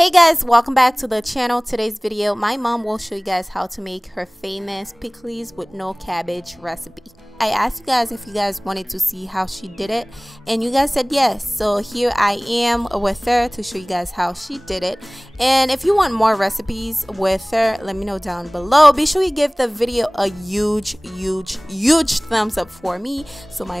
Hey guys, welcome back to the channel. Today's video, my mom will show you guys how to make her famous pikliz with no cabbage recipe. I asked you guys if you guys wanted to see how she did it and you guys said yes. So here I am with her to show you guys how she did it. And if you want more recipes with her, let me know down below. Be sure you give the video a huge, huge, huge thumbs up for me so my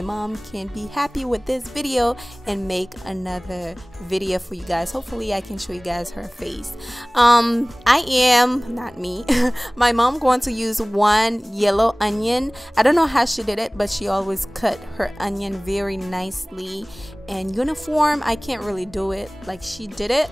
mom can be happy with this video and make another video for you guys. Hopefully I can show you guys her face. Um, I am, not me, my mom going to use one yellow onion. I don't know how she did it, but she always cut her onion very nicely and uniform. I can't really do it like she did it.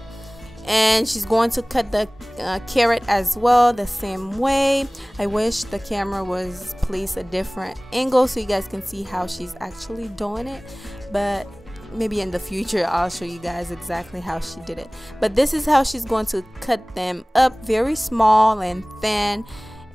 And she's going to cut the uh, carrot as well the same way. I wish the camera was placed a different angle so you guys can see how she's actually doing it. But maybe in the future I'll show you guys exactly how she did it. But this is how she's going to cut them up very small and thin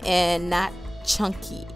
and not chunky.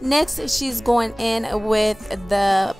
Next, she's going in with the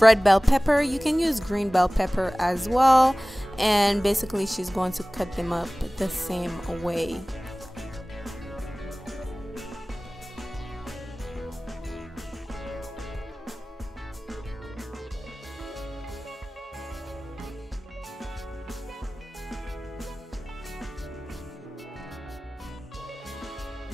red bell pepper. You can use green bell pepper as well. And basically, she's going to cut them up the same way.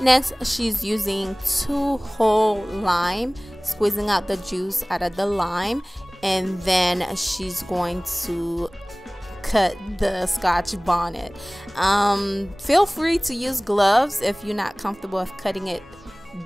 Next, she's using two whole lime, squeezing out the juice out of the lime, and then she's going to cut the scotch bonnet. Um, feel free to use gloves if you're not comfortable with cutting it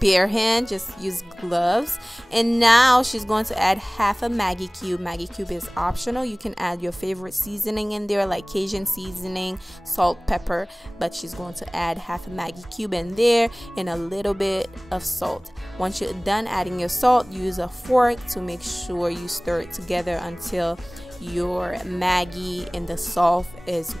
bare hand just use gloves. And now she's going to add half a Maggi cube. Maggi cube is optional. You can add your favorite seasoning in there like cajun seasoning salt pepper but she's going to add half a Maggi cube in there and a little bit of salt. Once you're done adding your salt use a fork to make sure you stir it together until your Maggi and the salt is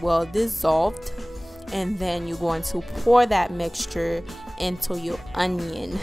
well dissolved and then you're going to pour that mixture into your onion.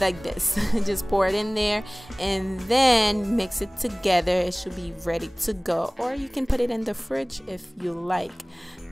Like this. Just pour it in there and then mix it together. It should be ready to go. Or you can put it in the fridge if you like.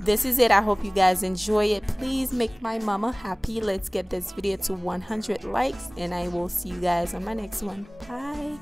This is it. I hope you guys enjoy it. Please make my mama happy. Let's get this video to 100 likes and i will see you guys on my next one. Bye